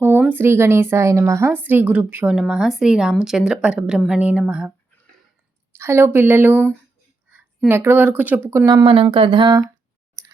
ఓం శ్రీ గణేశాయ నమ శ్రీ గురుభ్యో నమ శ్రీ రామచంద్ర పరబ్రహ్మణే నమ. హలో పిల్లలు నేను ఎక్కడి వరకు చెప్పుకున్నాం మనం కదా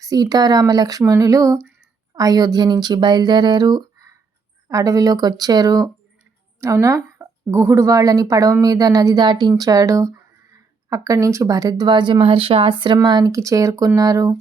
సీతారామ లక్ష్మణులు అయోధ్య నుంచి బయలుదేరారు అడవిలోకి వచ్చారు. అవునా? గుహుడు వాళ్ళని పడవ మీద నది దాటించాడు. అక్కడి నుంచి భరద్వాజ మహర్షి ఆశ్రమానికి చేరుకున్నారు.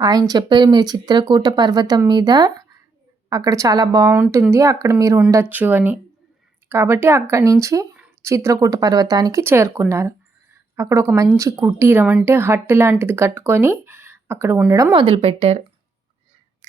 ఆయన చెప్పారు మీరు చిత్రకూట పర్వతం మీద అక్కడ చాలా బాగుంటుంది అక్కడ మీరు ఉండొచ్చు అని. కాబట్టి అక్కడి నుంచి చిత్రకూట పర్వతానికి చేరుకున్నారు. అక్కడ ఒక మంచి కుటీరం అంటే హట్ లాంటిది కట్టుకొని అక్కడ ఉండడం మొదలుపెట్టారు.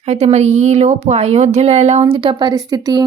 అయితే మరి ఈలోపు అయోధ్యలో ఎలా ఉందిట పరిస్థితి?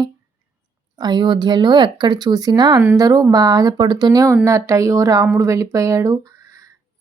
అయోధ్యలో ఎక్కడ చూసినా అందరూ బాధపడుతూనే ఉన్నారట. అయ్యో రాముడు వెళ్ళిపోయాడు.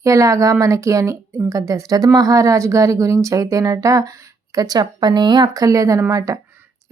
ఎలాగా మనకి అని. ఇంకా దశరథ మహారాజు గారి గురించి అయితేనట ఇక చెప్పనే అక్కర్లేదనమాట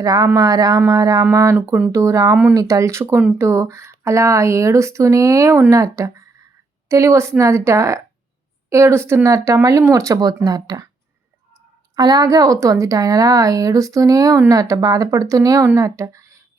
రామ రామ రామ అనుకుంటూ రాముణ్ణి తలుచుకుంటూ అలా ఏడుస్తూనే ఉన్నారట. తెలివి వస్తున్నదిట ఏడుస్తున్నారట మళ్ళీ మూర్చబోతున్నారట అలాగే అవుతోంది ఆయన. అలా ఏడుస్తూనే ఉన్నట్ట బాధపడుతూనే ఉన్నట్ట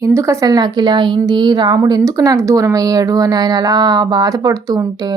ఎందుకు అసలు నాకు ఇలా అయింది? రాముడు ఎందుకు నాకు దూరం అయ్యాడు? అని ఆయన అలా బాధపడుతూ ఉంటే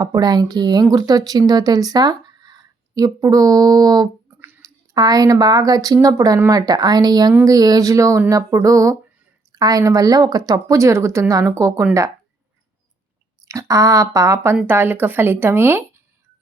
అప్పుడు ఆయనకి ఏం గుర్తొచ్చిందో తెలుసా? ఎప్పుడో ఆయన బాగా చిన్నప్పుడు అనమాట ఆయన యంగ్ ఏజ్లో ఉన్నప్పుడు ఆయన వల్ల ఒక తప్పు జరుగుతుంది అనుకోకుండా. ఆ పాపం తాలూక ఫలితమే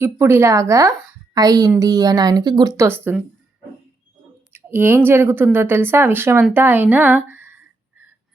ఇప్పుడు ఇలాగా అయింది అని ఆయనకి గుర్తొస్తుంది. ఏం జరుగుతుందో తెలుసా? ఆ విషయం అంతా ఆయన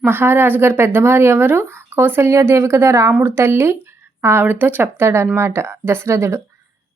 మహారాజు గారు పెద్ద భార్య ఎవరు? కౌసల్యాదేవి కదా రాముడు తల్లి? ఆవిడతో చెప్తాడనమాట దశరథుడు.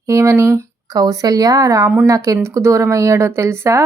ఏమని? కౌసల్య రాముడు నాకు ఎందుకు దూరం అయ్యాడో తెలుసా?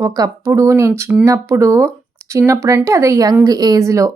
ఒకప్పుడు నేను చిన్నప్పుడు చిన్నప్పుడు అంటే అదే యంగ్ ఏజ్లో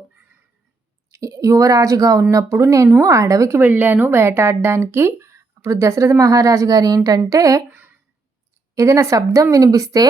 యువరాజుగా ఉన్నప్పుడు నేను అడవికి వెళ్ళాను వేటాడడానికి. అప్పుడు దశరథ మహారాజు గారు ఏంటంటే ఏదైనా శబ్దం వినిపిస్తే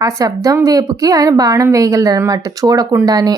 ఆ శబ్దం వైపుకి ఆయన బాణం వేయగలరు అనమాట చూడకుండానే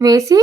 వేసి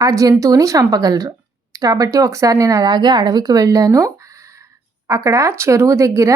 ఆ జంతువుని చంపగలరు. కాబట్టి ఒకసారి నేను అలాగే అడవికి వెళ్ళాను. అక్కడ చెరువు దగ్గర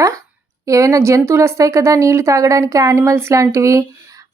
ఏవైనా జంతువులు వస్తాయి కదా నీళ్ళు తాగడానికి యానిమల్స్ లాంటివి.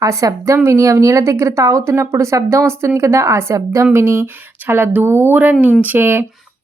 ఆ శబ్దం విని అవి నీళ్ళ దగ్గర తాగుతున్నప్పుడు శబ్దం వస్తుంది కదా ఆ శబ్దం విని చాలా దూరం నుంచే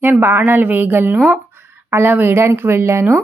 నేను బాణాలు వేయగలను. అలా వేయడానికి వెళ్ళాను.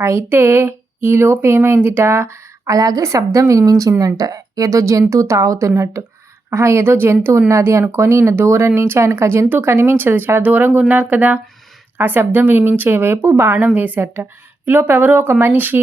అయితే ఈలోపు ఏమైందిట? అలాగే శబ్దం వినిపించిందంట. ఏదో జంతువు తాగుతున్నట్టు. ఆహా ఏదో జంతువు ఉన్నది అనుకొని ఈయన దూరం నుంచి ఆయనకు ఆ జంతువు కనిపించదు. చాలా దూరంగా ఉన్నారు కదా. ఆ శబ్దం వినిమించే వైపు బాణం వేశారట ఈలోపు ఎవరో ఒక మనిషి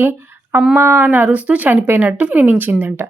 అమ్మ అని అరుస్తూ చనిపోయినట్టు వినిమించిందంట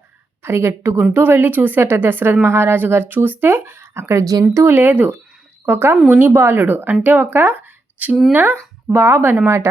పరిగెట్టుకుంటూ వెళ్ళి చూసేట దశరథ మహారాజు గారు. చూస్తే అక్కడ జంతువు లేదు. ఒక ముని బాలుడు అంటే ఒక చిన్న బాబు అనమాట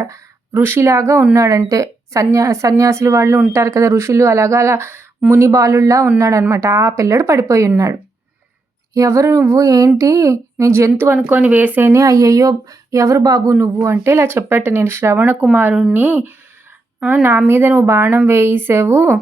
ఋషిలాగా ఉన్నాడంటే సన్యా సన్యాసులు వాళ్ళు ఉంటారు కదా ఋషులు అలాగా అలా ముని బాలుల్లా ఉన్నాడనమాట ఆ పిల్లడు పడిపోయి ఉన్నాడు. ఎవరు నువ్వు? ఏంటి? నేను జంతువు అనుకొని వేసేనే? అయ్యయ్యో ఎవరు బాబు నువ్వు? అంటే ఇలా చెప్పట నేను శ్రవణ కుమారుణ్ణి. నా మీద నువ్వు బాణం వేసావు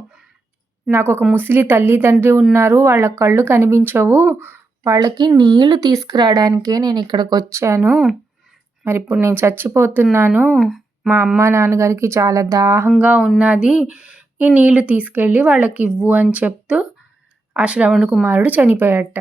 నాకు ఒక ముసలి తల్లి తండ్రి ఉన్నారు. వాళ్ళ కళ్ళు కనిపించవు. వాళ్ళకి నీళ్ళు తీసుకురావడానికే నేను ఇక్కడికి వచ్చాను. మరి ఇప్పుడు నేను చచ్చిపోతున్నాను. మా అమ్మ నాన్నగారికి చాలా దాహంగా ఉన్నది. ఈ నీళ్ళు తీసుకెళ్ళి వాళ్ళకి ఇవ్వు అని చెప్తూ ఆ శ్రవణ కుమారుడు చనిపోయాట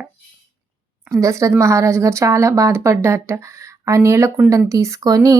దశరథ మహారాజు గారు చాలా బాధపడ్డారట. ఆ నీళ్ళ కుండను తీసుకొని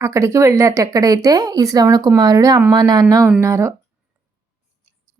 అక్కడికి వెళ్ళారట. ఎక్కడైతే ఈ శ్రవణ కుమారుడు అమ్మ నాన్న ఉన్నారో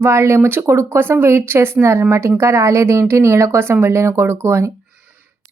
వాళ్ళేమొచ్చి కొడుకు కోసం వెయిట్ చేస్తున్నారనమాట ఇంకా రాలేదేంటి? నీళ్ళ కోసం వెళ్ళిన కొడుకు అని.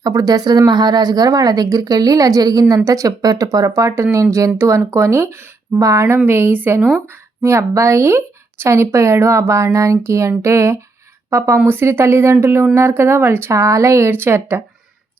అప్పుడు దశరథ మహారాజు గారు వాళ్ళ దగ్గరికి వెళ్ళి ఇలా జరిగిందంతా చెప్పారట. పొరపాటు నేను జంతువు అనుకొని బాణం వేసాను. మీ అబ్బాయి చనిపోయాడు ఆ బాణానికి అంటే పాప ముసిరి తల్లిదండ్రులు ఉన్నారు కదా వాళ్ళు చాలా ఏడ్చారట.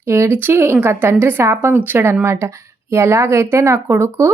ఏడిచి ఇంకా తండ్రి శాపం ఇచ్చాడనమాట ఎలాగైతే నా కొడుకు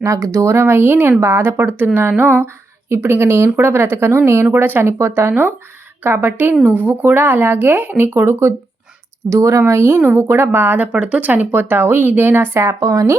నాకు దూరం అయ్యి నేను బాధపడుతున్నానో ఇప్పుడు ఇంకా నేను కూడా బ్రతకను నేను కూడా చనిపోతాను. కాబట్టి నువ్వు కూడా అలాగే నీ కొడుకు దూరం అయ్యి నువ్వు కూడా బాధపడుతూ చనిపోతావు. ఇదే నా శాపం అని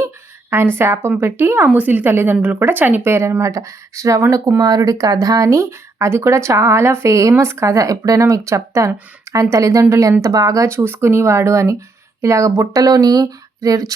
ఆయన శాపం పెట్టి ఆ ముసిలి తల్లిదండ్రులు కూడా చనిపోయారనమాట శ్రవణ కుమారుడి కథ అని అది కూడా చాలా ఫేమస్ కథ. ఎప్పుడైనా మీకు చెప్తాను. ఆయన తల్లిదండ్రులు ఎంత బాగా చూసుకునేవాడు అని. ఇలాగ బుట్టలోని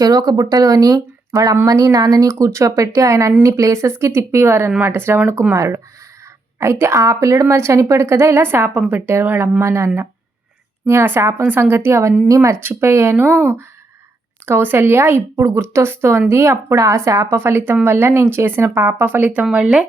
చెరోక బుట్టలోని వాళ్ళ అమ్మని నాన్నని కూర్చోపెట్టి ఆయన అన్ని ప్లేసెస్కి తిప్పేవారనమాట శ్రవణ కుమారుడు. అయితే ఆ పిల్లడు మరి చనిపోయాడు కదా ఇలా శాపం పెట్టారు వాళ్ళ అమ్మ నాన్న. నేను ఆ శాపం సంగతి అవన్నీ మర్చిపోయాను. కౌసల్య ఇప్పుడు గుర్తొస్తోంది. అప్పుడు ఆ శాప ఫలితం వల్ల నేను చేసిన పాప ఫలితం వల్లే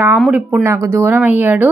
రాముడు ఇప్పుడు నాకు దూరం అయ్యాడు.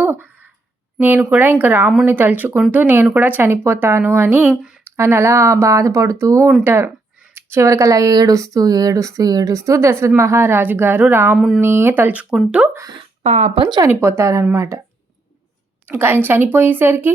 నేను కూడా ఇంక రాముడిని తలుచుకుంటూ నేను కూడా చనిపోతాను అని అని అలా బాధపడుతూ ఉంటారు. చివరికి అలా ఏడుస్తూ ఏడుస్తూ ఏడుస్తూ దశరథ మహారాజు గారు రాముణ్ణి తలుచుకుంటూ పాపం చనిపోతారనమాట ఇంకా ఆయన చనిపోయేసరికి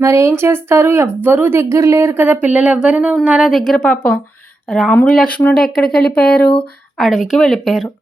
మరి ఏం చేస్తారు? ఎవ్వరూ దగ్గర లేరు కదా పిల్లలు ఎవరైనా ఉన్నారా దగ్గర పాపం? రాముడు లక్ష్మణుడు ఎక్కడికి వెళ్ళిపోయారు? అడవికి వెళ్ళిపోయారు.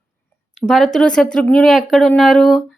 భరతుడు శత్రుఘ్నుడు ఎక్కడున్నారు?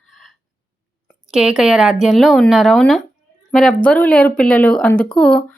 కేకయ్య రాజ్యంలో ఉన్నారు అవునా? మరి ఎవ్వరూ లేరు పిల్లలు. అందుకు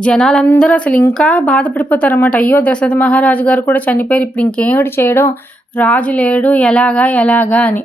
జనాలందరూ అసలు ఇంకా బాధపడిపోతారన్నమాట. అయ్యో దశరథ మహారాజు గారు కూడా చనిపోయారు. ఇప్పుడు ఇంకేమిటి చేయడం? రాజు లేడు ఎలాగా ఎలాగా అని.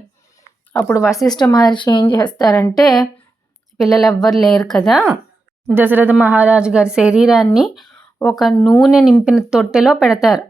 అప్పుడు వశిష్ఠ మహర్షి ఏం చేస్తారంటే పిల్లలు ఎవ్వరు లేరు కదా? దశరథ మహారాజు గారి శరీరాన్ని ఒక నూనె నింపిన తొట్టెలో పెడతారు.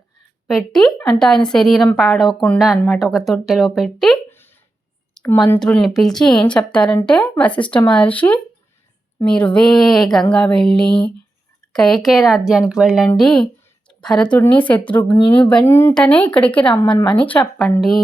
పెట్టి అంటే ఆయన శరీరం పాడవకుండా అనమాట ఒక తొట్టెలో పెట్టి మంత్రుల్ని పిలిచి ఏం చెప్తారంటే వశిష్ఠ మహర్షి మీరు వేగంగా వెళ్ళి కైకే రాజ్యానికి వెళ్ళండి. భరతుడిని శత్రుఘ్ని వెంటనే ఇక్కడికి రమ్మనమని చెప్పండి.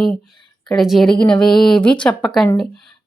ఇక్కడ జరిగినవేవి చెప్పకండి.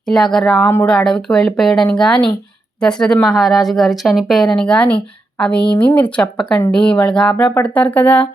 ఇలాగ రాముడు అడవికి వెళ్ళిపోయాడని కానీ దశరథ మహారాజు గారు చనిపోయారని కానీ అవేమీ మీరు చెప్పకండి. వాళ్ళు గాబరా పడతారు కదా.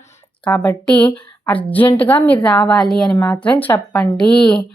కాబట్టి అర్జెంటుగా మీరు రావాలి అని మాత్రం చెప్పండి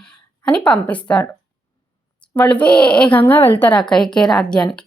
అని పంపిస్తాడు. వాళ్ళు వేగంగా వెళ్తారు ఆ కైకే రాజ్యానికి.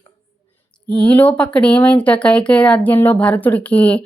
ఈలోపు అక్కడ ఏమైంది? కైకే రాజ్యంలో భరతుడికి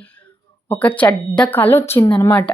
ఒక చెడ్డ కళ వచ్చిందనమాట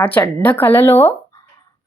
ఆ చెడ్డ కళలో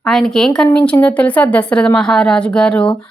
ఆయనకి ఏం కనిపించిందో తెలుసా? దశరథ మహారాజు గారు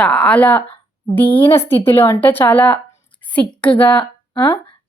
చాలా దీన స్థితిలో అంటే చాలా సిక్గా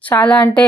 చాలా అంటే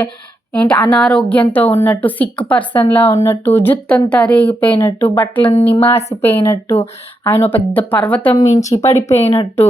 ఏంటి అనారోగ్యంతో ఉన్నట్టు సిక్ పర్సన్లా ఉన్నట్టు జుత్తంతా రేగిపోయినట్టు బట్టలన్నీ మాసిపోయినట్టు ఆయన పెద్ద పర్వతం మించి పడిపోయినట్టు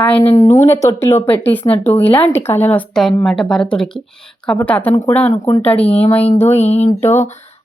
ఆయన నూనె తొట్టిలో పెట్టేసినట్టు ఇలాంటి కళలు వస్తాయన్నమాట భరతుడికి. కాబట్టి అతను కూడా అనుకుంటాడు ఏమైందో ఏంటో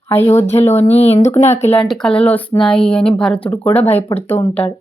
అయోధ్యలోని ఎందుకు నాకు ఇలాంటి కళలు వస్తున్నాయి అని భరతుడు కూడా భయపడుతూ ఉంటాడు.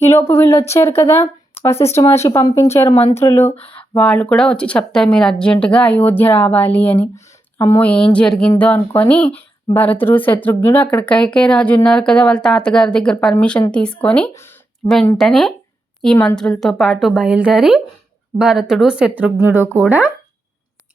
ఈలోపు వీళ్ళు వచ్చారు కదా వశిష్ఠ మహర్షి పంపించారు మంత్రులు. వాళ్ళు కూడా వచ్చి చెప్తారు మీరు అర్జెంటుగా అయోధ్య రావాలి అని. అమ్మో ఏం జరిగిందో అనుకొని భరతుడు శత్రుఘ్నుడు అక్కడ కైకే రాజు ఉన్నారు కదా వాళ్ళ తాతగారి దగ్గర పర్మిషన్ తీసుకొని వెంటనే ఈ మంత్రులతో పాటు బయలుదేరి భరతుడు శత్రుఘ్నుడు కూడా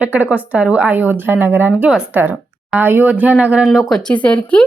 ఎక్కడికి వస్తారు అయోధ్య నగరానికి వస్తారు. అయోధ్య నగరంలోకి వచ్చేసరికి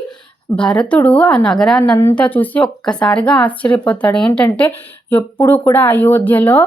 భరతుడు ఆ నగరాన్నంతా చూసి ఒక్కసారిగా ఆశ్చర్యపోతాడు. ఏంటంటే ఎప్పుడూ కూడా అయోధ్యలో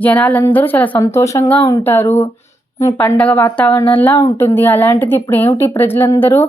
జనాలందరూ చాలా సంతోషంగా ఉంటారు. పండగ వాతావరణంలా ఉంటుంది. అలాంటిది ఇప్పుడు ఏమిటి? ప్రజలందరూ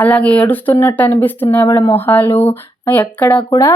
అలాగే ఏడుస్తున్నట్టు అనిపిస్తున్నాయి వాళ్ళ మొహాలు. ఎక్కడ కూడా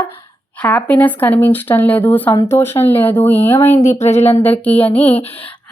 హ్యాపీనెస్ కనిపించటం లేదు సంతోషం లేదు ఏమైంది ప్రజలందరికీ అని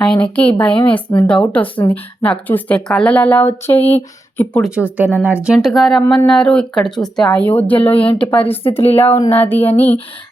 ఆయనకి భయం వేస్తుంది డౌట్ వస్తుంది. నాకు చూస్తే కళ్ళలు అలా వచ్చాయి ఇప్పుడు చూస్తే నన్ను అర్జెంటుగా రమ్మన్నారు ఇక్కడ చూస్తే అయోధ్యలో ఏంటి పరిస్థితులు ఇలా ఉన్నది అని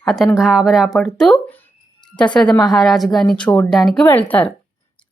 అతను గాబరా పడుతూ దశరథ మహారాజు గారిని చూడడానికి వెళ్తారు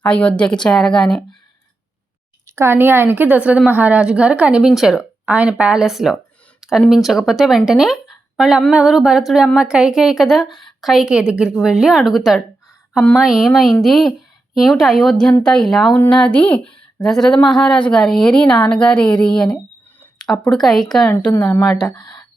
అయోధ్యకి చేరగానే. కానీ ఆయనకి దశరథ మహారాజు గారు కనిపించరు ఆయన ప్యాలెస్లో. కనిపించకపోతే వెంటనే వాళ్ళ అమ్మ ఎవరు? భరతుడి అమ్మ కైకేయి కదా? కైకేయి దగ్గరికి వెళ్ళి అడుగుతాడు. అమ్మ ఏమైంది? ఏమిటి అయోధ్య అంతా ఇలా ఉన్నది? దశరథ మహారాజు గారు ఏరి నాన్నగారు ఏరి అని. అప్పుడు కైక అంటుందన్నమాట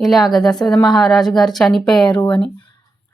ఇలాగ దశరథ మహారాజు గారు చనిపోయారు అని.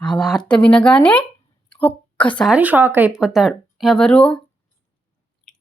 ఆ వార్త వినగానే ఒక్కసారి షాక్ అయిపోతాడు. ఎవరు?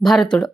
భరతుడు.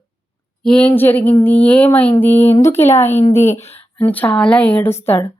ఏం జరిగింది? ఏమైంది? ఎందుకు ఇలా అయింది? అని చాలా ఏడుస్తాడు.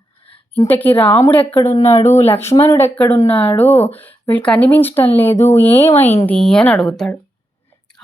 ఇంతకీ రాముడు ఎక్కడున్నాడు? లక్ష్మణుడు ఎక్కడున్నాడు? వీళ్ళు కనిపించటం లేదు. ఏమైంది? అని అడుగుతాడు.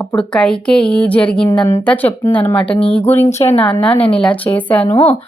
అప్పుడు కైకేయి జరిగిందంతా చెప్తుందనమాట నీ గురించే నాన్న నేను ఇలా చేశాను.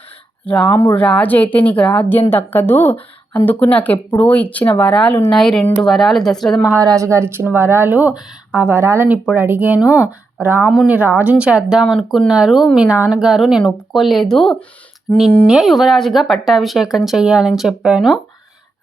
రాముడు రాజు అయితే నీకు రాజ్యం దక్కదు. అందుకు నాకు ఎప్పుడో ఇచ్చిన వరాలు ఉన్నాయి. రెండు వరాలు దశరథ మహారాజు గారు ఇచ్చిన వరాలు. ఆ వరాలను ఇప్పుడు అడిగాను. రాముని రాజుని చేద్దాం అనుకున్నారు మీ నాన్నగారు నేను ఒప్పుకోలేదు. నిన్నే యువరాజుగా పట్టాభిషేకం చేయాలని చెప్పాను.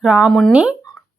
రాముణ్ణి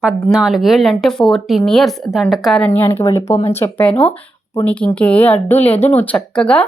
పద్నాలుగేళ్ళు అంటే ఫోర్టీన్ ఇయర్స్ దండకారణ్యానికి వెళ్ళిపోమని చెప్పాను. ఇప్పుడు నీకు ఇంకే అడ్డు లేదు నువ్వు చక్కగా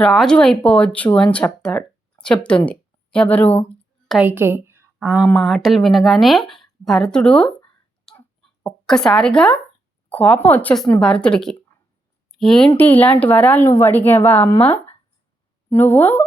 రాజు అయిపోవచ్చు అని చెప్తాడు చెప్తుంది. ఎవరు? కైకే. ఆ మాటలు వినగానే భరతుడు ఒక్కసారిగా కోపం వచ్చేస్తుంది భరతుడికి. ఏంటి ఇలాంటి వరాలు నువ్వు అడిగావా అమ్మ? నువ్వు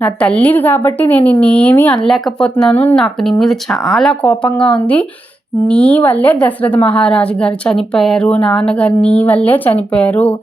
నా తల్లివి కాబట్టి నేను నేనేమీ అనలేకపోతున్నాను. నాకు నీ మీద చాలా కోపంగా ఉంది. నీ వల్లే దశరథ మహారాజు గారు చనిపోయారు. నాన్నగారు నీ వల్లే చనిపోయారు.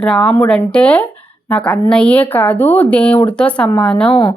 రాముడంటే నాకు అన్నయ్యే కాదు దేవుడితో సమానం.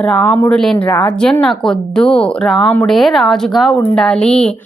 రాముడు లేని రాజ్యం నాకు వద్దు రాముడే రాజుగా ఉండాలి.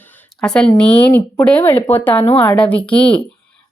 అసలు నేను ఇప్పుడే వెళ్ళిపోతాను అడవికి.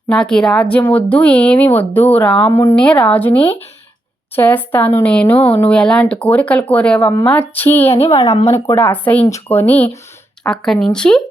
నాకు ఈ రాజ్యం వద్దు ఏమీ వద్దు. రాముణ్ణే రాజుని చేస్తాను నేను నువ్వు ఎలాంటి కోరికలు కోరేవమ్మా చీ అని వాళ్ళ అమ్మని కూడా అసహించుకొని అక్కడి నుంచి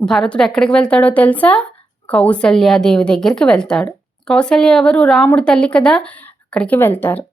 భరతుడు ఎక్కడికి వెళ్తాడో తెలుసా? కౌసల్యాదేవి దగ్గరికి వెళ్తాడు. కౌసల్య ఎవరు? రాముడి తల్లి కదా అక్కడికి వెళ్తారు.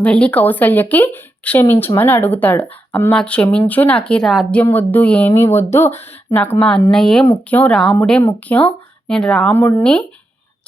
వెళ్ళి కౌసల్యకి క్షమించమని అడుగుతాడు. అమ్మ క్షమించు నాకు ఈ రాజ్యం వద్దు ఏమీ వద్దు. నాకు మా అన్నయ్యే ముఖ్యం రాముడే ముఖ్యం. నేను రాముడిని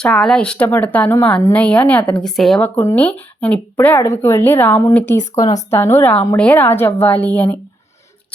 చాలా ఇష్టపడతాను మా అన్నయ్య నేను అతనికి సేవకుణ్ణి. నేను ఇప్పుడే అడవికి వెళ్ళి రాముణ్ణి తీసుకొని వస్తాను రాముడే రాజు అవ్వాలి అని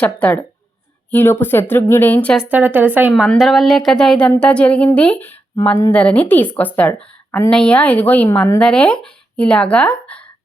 చెప్తాడు. ఈలోపు శత్రుఘ్నుడు ఏం చేస్తాడో తెలుసా? ఈ మందర వల్లే కదా ఇదంతా జరిగింది. మందరని తీసుకొస్తాడు. అన్నయ్య ఇదిగో ఈ మందరే ఇలాగా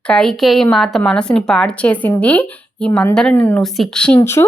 కైకేయి మాత మనసుని పాడు చేసింది. ఈ మందరని నువ్వు శిక్షించు.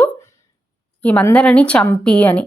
ఈ మందరని చంపి అని.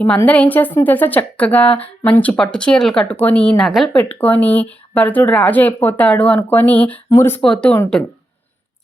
ఈ మందరం ఏం చేస్తుంది తెలుసా? చక్కగా మంచి పట్టు చీరలు కట్టుకొని నగలు పెట్టుకొని భరతుడు రాజు అయిపోతాడు అనుకొని మురిసిపోతూ ఉంటుంది.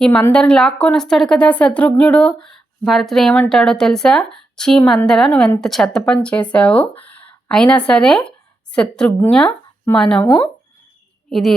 ఈ మందరం లాక్కొని వస్తాడు కదా శత్రుఘ్నుడు. భరతుడు ఏమంటాడో తెలుసా? చీ మందర నువ్వు ఎంత చెత్త పని చేసావు అయినా సరే శత్రుఘ్న మనము ఇది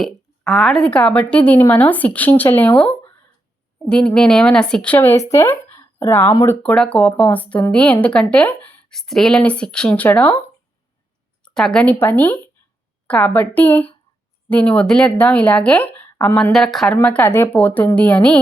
ఆడది కాబట్టి దీన్ని మనం శిక్షించలేము. దీనికి నేను ఏమైనా శిక్ష వేస్తే రాముడికి కూడా కోపం వస్తుంది. ఎందుకంటే స్త్రీలని శిక్షించడం తగని పని. కాబట్టి దీన్ని వదిలేద్దాం ఇలాగే ఆ మందర కర్మకి అదే పోతుంది అని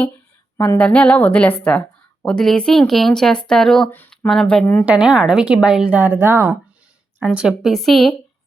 మందరిని అలా వదిలేస్తారు వదిలేసి ఇంకేం చేస్తారు? మనం వెంటనే అడవికి బయలుదేరదాం అని చెప్పేసి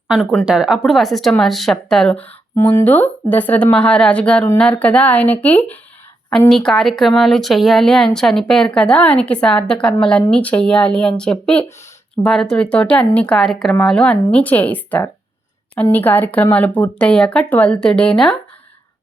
అనుకుంటారు. అప్పుడు వశిష్ఠ మహర్షి చెప్తారు ముందు దశరథ మహారాజు గారు ఉన్నారు కదా ఆయనకి అన్ని కార్యక్రమాలు చేయాలి ఆయన చనిపోయారు కదా ఆయనకి సార్థకర్మలన్నీ కర్మలన్నీ అని చెప్పి భరతుడితోటి అన్ని కార్యక్రమాలు అన్నీ చేయిస్తారు. అన్ని కార్యక్రమాలు పూర్తయ్యాక ట్వెల్త్ డేన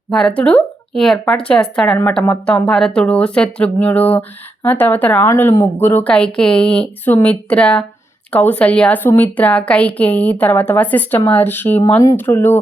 భరతుడు ఏర్పాటు చేస్తాడనమాట మొత్తం. భరతుడు శత్రుఘ్నుడు తర్వాత రాణులు ముగ్గురు కైకేయి సుమిత్ర కౌసల్య సుమిత్ర కైకేయి తర్వాత వశిష్ఠ మహర్షి మంత్రులు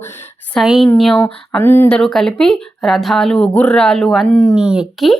సైన్యం అందరూ కలిపి రథాలు గుర్రాలు అన్నీ ఎక్కి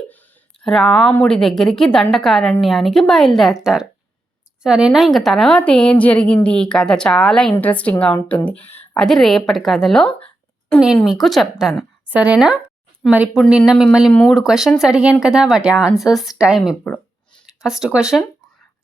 రాముడి దగ్గరికి దండకారణ్యానికి బయలుదేరుతారు. సరేనా? ఇంకా తర్వాత ఏం జరిగింది? ఈ కథ చాలా ఇంట్రెస్టింగ్గా ఉంటుంది. అది రేపటి కథలో నేను మీకు చెప్తాను. సరేనా? మరి ఇప్పుడు నిన్న మిమ్మల్ని మూడు క్వశ్చన్స్ అడిగాను కదా వాటి ఆన్సర్స్ టైం ఇప్పుడు. ఫస్ట్ క్వశ్చన్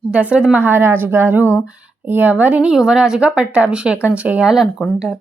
దశరథ మహారాజు గారు ఎవరిని యువరాజుగా పట్టాభిషేకం చేయాలనుకుంటారు?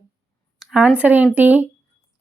ఆన్సర్ ఏంటి?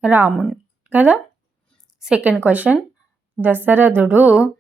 రాముణ్ణి కదా? సెకండ్ క్వశ్చన్ దశరథుడు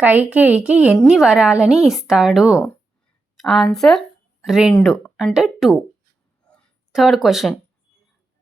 కైకేయికి ఎన్ని వరాలని ఇస్తాడు? ఆన్సర్ రెండు అంటే two third question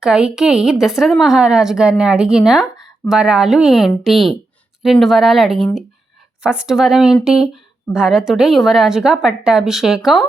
Kaikeyi Dasharatha మహారాజు గారిని అడిగిన వరాలు ఏంటి? రెండు వరాలు అడిగింది. ఫస్ట్ వరం ఏంటి? భరతుడే యువరాజుగా పట్టాభిషేకం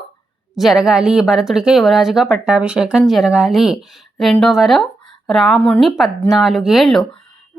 జరగాలి. భరతుడికే యువరాజుగా పట్టాభిషేకం జరగాలి. రెండో వరం రాముణ్ణి పద్నాలుగేళ్ళు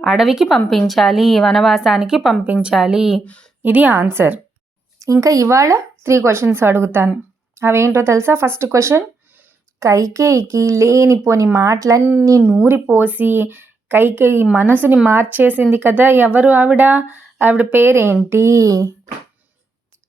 అడవికి పంపించాలి వనవాసానికి పంపించాలి. ఇది ఆన్సర్ ఇంకా ఇవాళ త్రీ క్వశ్చన్స్ అడుగుతాను. అవేంటో తెలుసా? ఫస్ట్ క్వశ్చన్ కైకేయికి లేనిపోని మాటలన్నీ నూరిపోసి కైకేయి మనసుని మార్చేసింది కదా ఎవరు ఆవిడ? ఆవిడ పేరేంటి?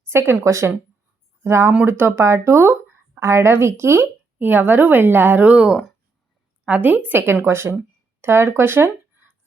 సెకండ్ క్వశ్చన్ రాముడితో పాటు అడవికి ఎవరు వెళ్ళారు? అది సెకండ్ క్వశ్చన్ థర్డ్ క్వశ్చన్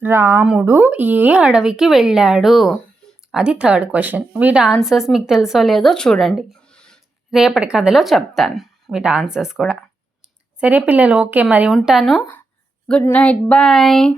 రాముడు ఏ అడవికి వెళ్ళాడు? అది థర్డ్ క్వశ్చన్. వీటి ఆన్సర్స్ మీకు తెలుసో లేదో చూడండి. రేపటి కథలో చెప్తాను వీటి ఆన్సర్స్ కూడా. సరే పిల్లలు ఓకే మరి ఉంటాను. Good night bye.